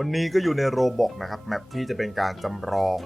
วันนี้ก็อยู่ในโรบอกนะครับแมปที่จะเป็นการจำลอง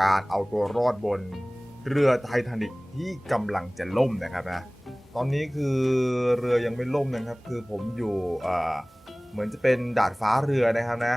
การเอาตัวรอดบนเรือไททานิกที่กำลังจะล่มนะครับนะ ตอนนี้คือเรือยังไม่ล่มนะครับ คือผมอยู่เอ่อเหมือนจะเป็นดาดฟ้าเรือนะครับนะ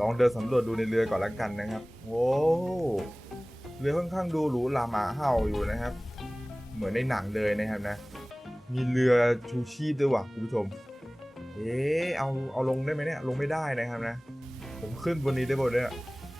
ลองเดินสำรวจดูในเรือก่อนละกันนะครับโว้เรือค่อนข้างดูหรูหราหมาเห่าอยู่นะครับ เหมือนในหนังเลยนะครับนะ มีเรือชูชีพด้วยว่ะคุณผู้ชม เอ๊เอาเอาลงได้ไหมเนี่ยลงไม่ได้นะครับนะ ผมขึ้นบนนี้ได้บนเนี่ย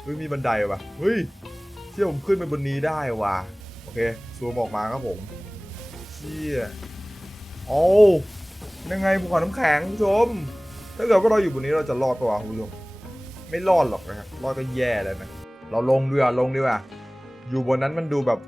เฮ้ยมีบันไดว่ะเฮ้ยเชี่ยผมขึ้นไปบนนี้ได้ว่ะโอเคซูมออกมาครับผมเชี่ยโอ้ยังไงภูเขาน้ำแข็งคุณผู้ชม ถ้าเกิดว่าเราอยู่บนนี้เราจะรอดปะวะคุณผู้ชมไม่รอดหรอกนะครับรอดก็แย่แล้วนะเราลงดีกว่าลงดีกว่าอยู่บนนั้นมันดูแบบ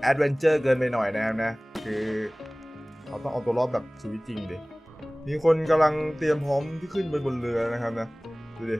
แอดเวนเจอร์เกินไปหน่อยนะครับนะ คือเราต้องเอาตัวรอดแบบชีวิตจริงดิมีคนกำลังเตรียมพร้อมที่ขึ้นไปบนเรือนะครับนะดูดิ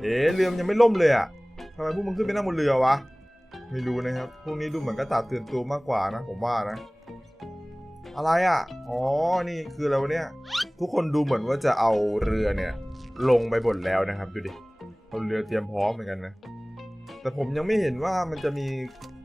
เอ๊ะเรือมันยังไม่ล่มเลยอะทำไมพวกมึงขึ้นไปนั่งบนเรือวะ ไม่รู้นะครับ พวกนี้ดูเหมือนกระตาตื่นตัวมากกว่านะ ผมว่านะ อะไรอะอ๋อ นี่คืออะไรวะเนี่ย ทุกคนดูเหมือนว่าจะเอาเรือเนี่ย ลงไปบนแล้วนะครับ ดูดิเอาเรือเตรียมพร้อมเหมือนกันนะ แต่ผมยังไม่เห็นว่ามันจะมี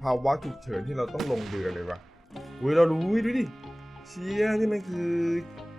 ภาวะฉุกเฉินที่เราต้องลงเรือเลยวะอุ้ยเรารู้อุ๊ยดูดิ เชี่ยนี่มันคือ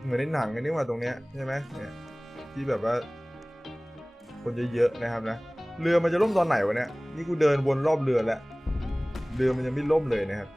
เหมือนในหนังกันนี่หว่าตรงเนี้ยใช่ไหมเนี่ยที่แบบว่า คนเยอะๆนะครับนะเรือมันจะล่มตอนไหนวะเนี่ยนี่กูเดินวนรอบเรือแล้วเรือมันยังไม่ล่มเลยนะครับ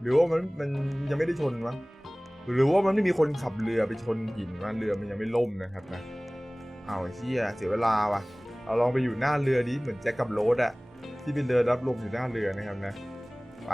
หรือว่ามันมันยังไม่ได้ชนวะหรือว่ามันไม่มีคนขับเรือไปชนหินวะเรือมันยังไม่ล่มนะครับนะเอาเชี่ยเสียเวลาว่ะเอาลองไปอยู่หน้าเรือดิเหมือนแจ็คกับโรสอะที่เป็นเรือรับลมอยู่หน้าเรือนะครับนะไป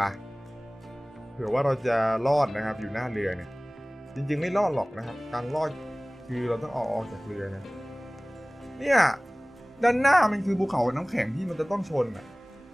เผื่อว่าเราจะรอดนะครับ อยู่หน้าเรือเนี่ย จริง ๆ ไม่รอดหรอกนะครับ การรอดคือเราต้องเอาออกจากเรือนะเนี่ย ด้านหน้ามันคือภูเขาน้ำแข็งที่มันจะต้องชนอะ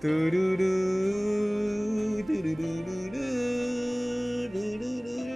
ตือดือดือตือดือดือดือดือดือดือดือ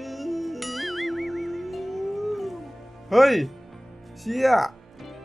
เฮ้ย เชี่ย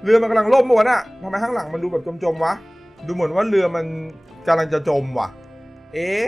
เรือมันกำลังล่มหมดน่ะทำไมข้างหลังมันดูแบบจมๆวะ ดูเหมือนว่าเรือมันกำลังจะจมว่ะ เอ๊ะ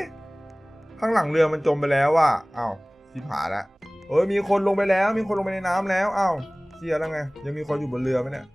ข้างหลังเรือมันจมไปแล้วว่ะอ้าวชิบหายแล้วเอ้ยมีคนลงไปแล้ว มีคนลงไปในน้ำแล้วอ้าวเชียแล้วไง ยังมีคนอยู่บนเรือไหมเนี่ย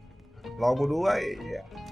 รอกูด้วย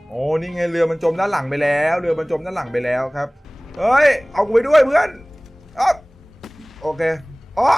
โอ้นี่ไงเรือมันจมด้านหลังไปแล้ว เรือมันจมด้านหลังไปแล้วครับเฮ้ยเอากูไปด้วยเพื่อนอ๊อโอเคอ้อ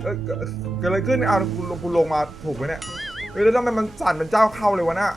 เกิดอะไรขึ้นอ้ากูลงกูลงมาถูกไหมเนี่ยเฮ้ยแล้วทำไมมันสั่นเป็นเจ้าเข้าเลยวะน่ะ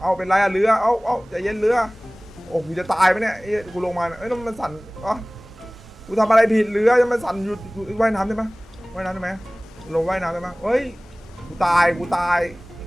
เอาเป็นไรอะเรือเอาเอาใจเย็นเรือโอ้กูจะตายไหมเนี่ยเอ้กูลงมาเอ้ยมันสั่นอ๋อกูทำอะไรผิดเรือยังมาสั่นอยู่ว่ายน้ำได้ไหมว่ายน้ำได้ไหมลงว่ายน้ำได้ไหมเฮ้ยกูตายกูตาย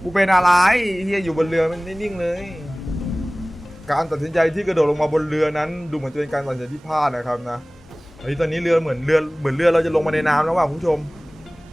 กูเป็นอะไรเฮียอยู่บนเรือมันนิ่งๆเลย การตัดสินใจที่กระโดดลงมาบนเรือนั้น ดูเหมือนจะเป็นการตัดสินใจที่พลาดนะครับนะเฮ้ยตอนนี้เรือเหมือนเรือเหมือนเรือเราจะลงมาในน้ำแล้วว่ะคุณผู้ชม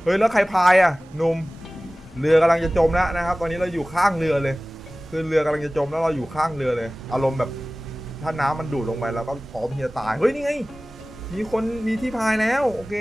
เฮ้ยแล้วใครพายอะนุ่มเรือกำลังจะจมแล้วนะครับ ตอนนี้เราอยู่ข้างเรือเลย คือเรือกำลังจะจมแล้วเราอยู่ข้างเรือเลย อารมณ์แบบถ้าน้ำมันดูดลงไปเราก็พร้อมที่จะตาย เฮ้ยนี่ไง มีคนมีที่พายแล้ว โอเค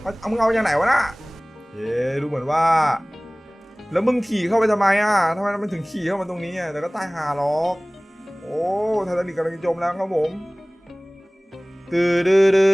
เอาเอามึงเอาอย่างไหนวะน่ะเย้ดูเหมือนว่า แล้วมึงขี่เข้าไปทำไมอะทำไมมันถึงขี่เข้ามาตรงนี้อะแต่ก็ใต้หาล็อก โอ้ไททานิกกำลังจะจมแล้วครับผมตือดือดื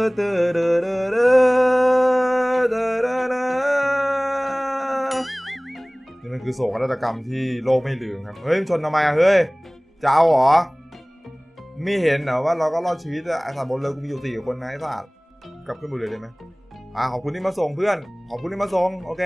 อตือดือดือดือตือดือดือนี่มันคือโศกนาฏกรรมที่โลกไม่ลืมครับ เฮ้ยชนทำไมอะเฮ้ยจะเอาเหรอ ไม่เห็นเหรอว่าเราก็รอดชีวิตอะไอ้สัตว์บนเรือกูมีอยู่สี่คนนะไอ้สัตว์กลับขึ้นบนเรือได้ไหมอ่าขอบคุณที่มาส่งเพื่อน ขอบคุณที่มาส่ง โอเค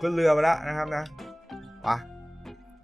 ขึ้นเรือไปแล้วนะครับนะไป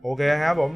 โอเคครับผม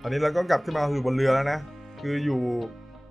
ตอนนี้เราก็กลับขึ้นมาอยู่บนเรือแล้วนะ คืออยู่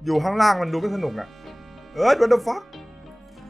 อยู่ข้างล่างมันดูไม่สนุกอะเอิร์ดวันเดอร์ฟัก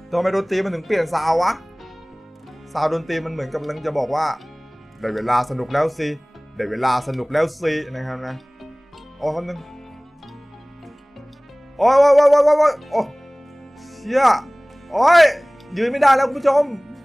ทำไมดนตรีมันถึงเปลี่ยนซาววะ ซาวดนตรีมันเหมือนกำลังจะบอกว่าได้เวลาสนุกแล้วสิได้เวลาสนุกแล้วสินะครับนะโอ้คำนึงโอ้ยโอ้ยโอ้ยโอ้ยโอ้ยโอ้ยโอ้ยเชี่ยโอ้ยยืนไม่ได้แล้วคุณผู้ชม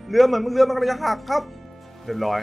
เรือเหมือนเรือมันกำลังจะหักครับ เรียบร้อย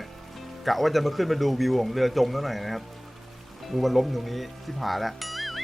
กะว่าจะมาขึ้นมาดูวิวของเรือจมแล้วหน่อยนะครับดูมันล้มอยู่ตรงนี้ที่ผาแล้ว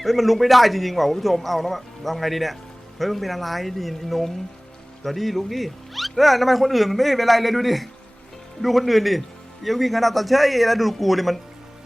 เฮ้ยมันลุกไม่ได้จริงๆว่ะคุณผู้ชมเอาแล้วทำไงดีเนี่ยเฮ้ยมันเป็นอะไรดิไอ้นมจอดี้ลุกดิแล้วทำไมคนอื่นมันไม่เป็นไรเลยดูดิดูคนอื่นดิเยวิ่งขนาดตัดเช่แล้วดูกูดิมัน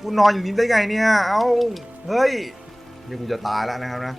กูนอนอยู่นี่ได้ไงเนี่ย เอ้า เฮ้ย นี่กูจะตายแล้วนะครับนะ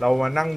เรามานั่ง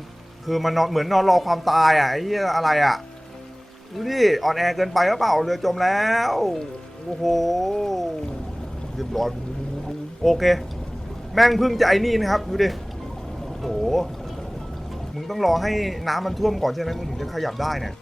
คือมันนอนเหมือนนอนรอความตายอะไอ้อะไรอะ ดูดิอ่อนแอเกินไปหรือเปล่าเรือจมแล้ว โอ้โหเรียบร้อยโอเค แม่งพิ่งจะไอ้นี่นะครับ ดูดิ โอ้โห มึงต้องรอให้น้ำมันท่วมก่อนใช่ไหมมึงถึงจะขยับได้เนี่ย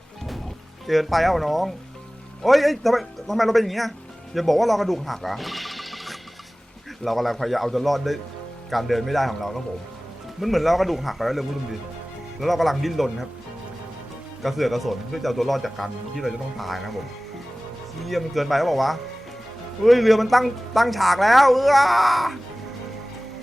เกินไปแล้วน้องเอ้ยทำไมทำไมเราเป็นอย่างเงี้ยอย่าบอกว่าเรากระดูกหักเหรอเรากำลังพยายามเอาตัวรอดด้วยการเดินไม่ได้ของเราครับผม มันเหมือนเรากระดูกหักไปแล้วเลยคุณผู้ชมดิแล้วเรากำลังดิ้นรนครับ กระเสือกกระสนเพื่อจะเอาตัวรอดจากการที่เราจะต้องตายนะครับผมเชี่ยมันเกินไปแล้วบอกว่าวะเฮ้ยเรือมันตั้งตั้งฉากแล้วเออ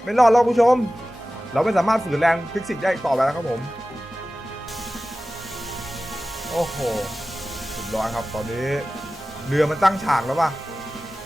ไม่รอดแล้วคุณผู้ชม เราไม่สามารถฝืนแรงฟิสิกส์ได้อีกต่อไปแล้วครับผม โอ้โหสุดร้อยครับตอนนี้ เรือมันตั้งฉากแล้วป่ะ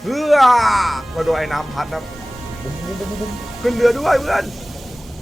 เฮือมาโดนไอ้น้ำพัดนะบุ้มบุ้มบุ้มบุ้มขึ้นเรือด้วยเพื่อน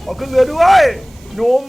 ออกขึ้นเรือด้วยหนุ่ม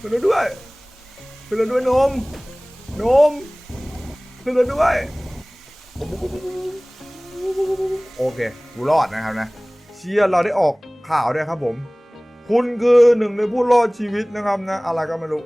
ขึ้นเรือด้วย ขึ้นเรือด้วยนมนุ่มขึ้นเรือด้วยโอเคกูรอดนะครับนะเชียร์เราได้ออกข่าวด้วยครับผม คุณคือหนึ่งในผู้รอดชีวิตนะครับนะ อะไรก็ไม่รู้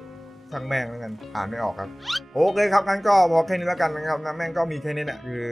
ทางแม่งแล้วกันอ่านไม่ออกครับ โอเคครับงั้นก็พอแค่นี้แล้วกันนะครับนะแม่งก็มีแค่นี้เนี่ยคือ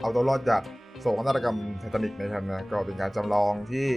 เอาตัวรอดจากโศกนาฏกรรมไททานิกนะครับนะก็เป็นการจำลองที่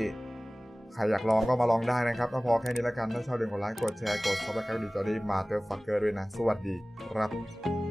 ใครอยากลองก็มาลองได้นะครับก็พอแค่นี้แล้วกัน ถ้าชอบเรื่องกดไลค์ กดแชร์ กดซับสไครต์ดีจอดีมาเตอร์ฟักเกอร์ด้วยนะ สวัสดีครับ